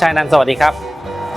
ชายนันสวัสดีครับ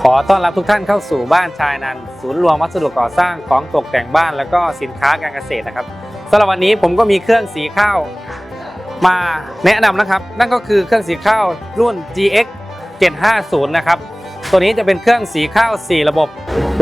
ขอต้อนรับทุกท่านเข้าสู่บ้านชายนันศูนย์รวมวัสดุก่อสร้างของตกแต่งบ้านแล้วก็สินค้าการเกษตรนะครับสำหรับวันนี้ผมก็มีเครื่องสีข้าวมาแนะนำนะครับ นั่นก็คือเครื่องสีข้าวรุ่น GX 750นะครับตัวนี้จะเป็นเครื่องสีข้าว 4 ระบบ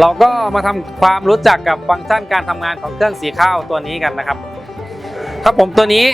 เราก็มาทำความรู้จักกับฟังก์ชันการทำงานของเครื่องสีข้าวตัวนี้กันนะครับ ครับผมตัวนี้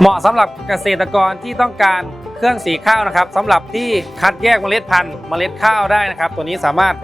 เหมาะสำหรับเกษตรกรที่ต้องการ เครื่องสีข้าวนะครับสำหรับที่คัดแยกเมล็ดพันธุ์เมล็ดข้าวได้นะครับ ตัวนี้สามารถ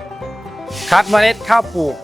คัดเมล็ดข้าวปลูก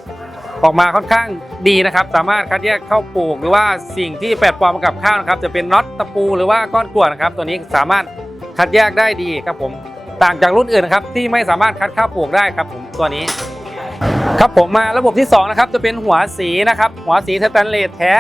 ออกมาค่อนข้างดีนะครับ สามารถคัดแยกข้าวปลูก หรือว่าสิ่งที่แปลกปลอมกับข้าวนะครับ จะเป็นน็อตตะปูหรือว่าก้อนกรวดนะครับ ตัวนี้สามารถคัดแยกได้ดีครับผมต่างจากรุ่นอื่นนะครับที่ไม่สามารถคัดข้าวปลูกได้ครับผมตัวนี้ ครับผมมาระบบที่สองนะครับจะเป็นหัวสีนะครับหัวสีสแตนเลสแท้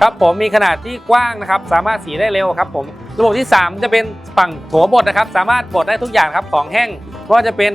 ครับผมมีขนาดที่กว้างนะครับ สามารถสีได้เร็วครับผม ระบบที่ 3 จะเป็นฝั่งโถบดนะครับ สามารถบดได้ทุกอย่างครับของแห้งไม่ว่าจะเป็น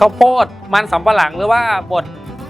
ข้าวโพดมันสำปะหลังหรือว่าบด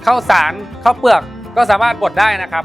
ข้าวสารข้าวเปลือกก็สามารถบดได้นะครับ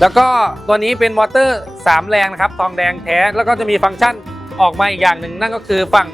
แล้วก็ตัวนี้เป็นมอเตอร์ 3 แรงนะครับ ทองแดงแท้แล้วก็จะมีฟังก์ชันออกมาอีกอย่างหนึ่งนั่นก็คือฝั่ง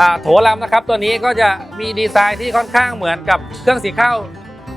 อ่าโถลำนะครับ ตัวนี้ก็จะมีดีไซน์ที่ค่อนข้างเหมือนกับเครื่องสีข้าว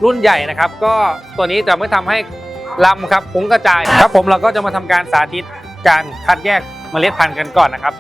รุ่นใหญ่นะครับ ก็ตัวนี้จะไม่ทำให้ลำครับฟุ้งกระจายครับผมเราก็จะมาทำการสาธิตการคัดแยก เมล็ดพันธุ์กันก่อนนะครับ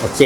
โอเค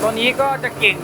ตัวนี้ก็จะเก่ง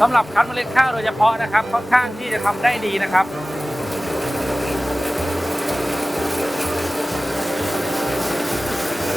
สำหรับคัดเมล็ดข้าวโดยเฉพาะนะครับค่อนข้างที่จะทำได้ดีนะครับ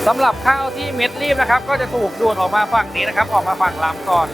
สำหรับข้าวที่เม็ดรีบนะครับ ก็จะถูกดูดออกมาฝั่งนี้นะครับ ออกมาฝั่งลำก่อน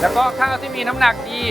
แล้วก็ข้าวที่มีน้ำหนักดี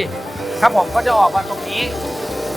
ครับผมก็จะออกมาตรงนี้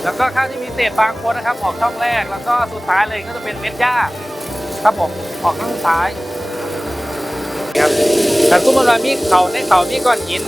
แล้วก็ข้าวที่มีเศษบางคนนะครับ ออกช่องแรก แล้วก็สุดท้ายเลยก็จะเป็นเม็ดหญ้าครับผมออกข้างสุดท้ายครับแต่ตุ้มมันมีเขาในเขามีก้อนหิน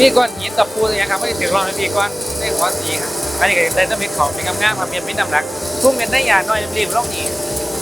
มีก้อนหินกับปูอย่างเงี้ยครับไม่ได้ถึงรองในปีก้อนในหัวสีครับอันนี้ก็ได้จะมีเขาเป็นงามๆครับมีเป็นน้ำหนัก ทุ่มเม็ดได้ยาน้อยรีบๆลงนี้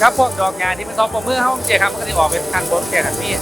ครับพวกดอกงานที่เป็นซอฟต์มือเข้าเจครับมันก็จะออกเป็นคันบนเจครับพี่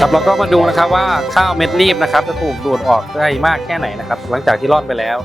ครับเราก็มาดูนะครับว่าข้าวเม็ดรีบนะครับจะถูกดูดออกได้มากแค่ไหนนะครับ หลังจากที่รอนไปแล้ว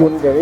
มุนเดี๋ย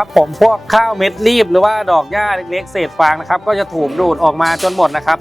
ครับผมพวกข้าวเม็ดรีบหรือว่าดอกหญ้าเล็กๆเศษฟางนะครับก็จะถูกดูดออกมาจนหมดนะครับ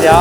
เดี๋ยว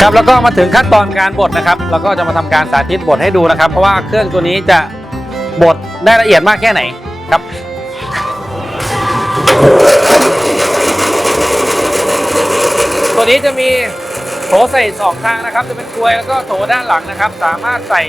ครับแล้วก็มาถึงขั้นตอนการบดนะครับเราก็จะมาทำการสาธิตบดให้ดูนะครับ เพราะว่าเครื่องตัวนี้จะบดได้ละเอียดมากแค่ไหนครับ ตัวนี้จะมีโถใส่สองข้างนะครับ จะเป็นกลวยแล้วก็โถด้านหลังนะครับ สามารถใส่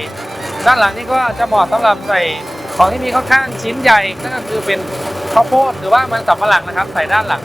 ด้านหลังนี่ก็จะเหมาะสำหรับใส่ ของที่มีค่อนข้างชิ้นใหญ่นั่นก็คือเป็นข้าวโพดหรือว่ามันสำปะหลังนะครับ ใส่ด้านหลัง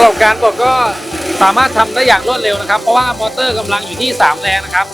ำหรับการบดก็สามารถทำได้อย่างรวดเร็วนะครับ เพราะว่ามอเตอร์กำลังอยู่ที่ 3 แรงนะครับ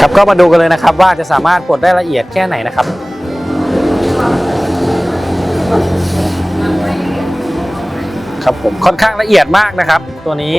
ครับก็มาดูกันเลยนะครับว่าจะสามารถปลดได้ละเอียดแค่ไหนนะครับครับผมค่อนข้างละเอียดมากนะครับ ตัวนี้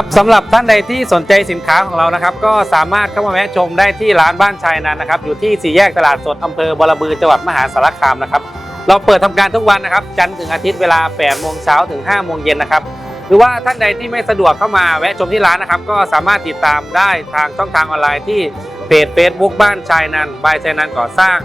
ครับสำหรับท่านใดที่สนใจสินค้าของเรานะครับ ก็สามารถเข้ามาแวะชมได้ที่ร้านบ้านชายนันนะครับ อยู่ที่สี่แยกตลาดสดอำเภอบรบือจังหวัดมหาสารคามนะครับ เราเปิดทำการทุกวันนะครับ จันทร์ถึงอาทิตย์เวลา8โมงเช้าถึง5โมงเย็นนะครับ หรือว่าท่านใดที่ไม่สะดวกเข้ามาแวะชมที่ร้านนะครับ ก็สามารถติดตามได้ทางช่องทางออนไลน์ที่เพจ Facebook บ้านชายนันบายชายนันก่อสร้าง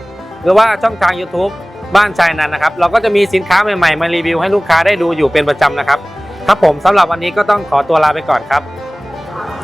หรือว่าช่องทาง YouTube บ้านชายนันนะครับ เราก็จะมีสินค้าใหม่ๆมารีวิวให้ลูกค้าได้ดูอยู่เป็นประจำนะครับ ครับผมสำหรับวันนี้ก็ต้องขอตัวลาไปก่อนครับ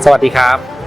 สวัสดีครับ